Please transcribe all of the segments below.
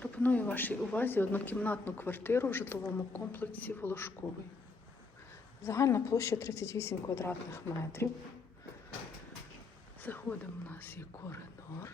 Пропоную вашій увазі однокімнатну квартиру в житловому комплексі Волошковий. Загальна площа 38 квадратних метрів. Заходимо, у нас є коридор.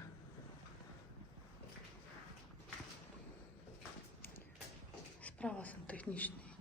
Справа сантехнічний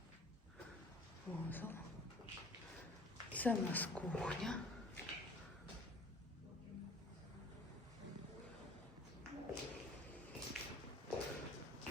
вузол. Це в нас кухня.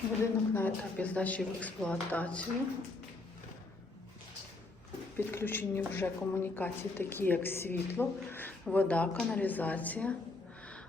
Будинок на етапі здачі в експлуатацію. Підключені вже комунікації, такі як світло, вода, каналізація,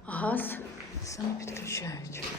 газ саме підключають.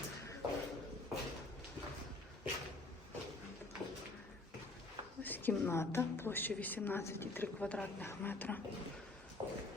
Ось кімната, площа 18,3 квадратних метра.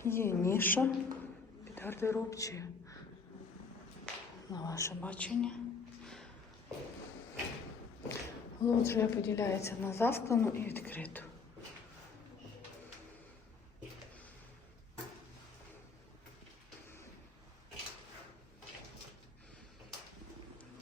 Є ніша під гардероб на ваше бачення. Лоджія поділяється на засклену і відкриту.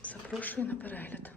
Запрошую на перегляд.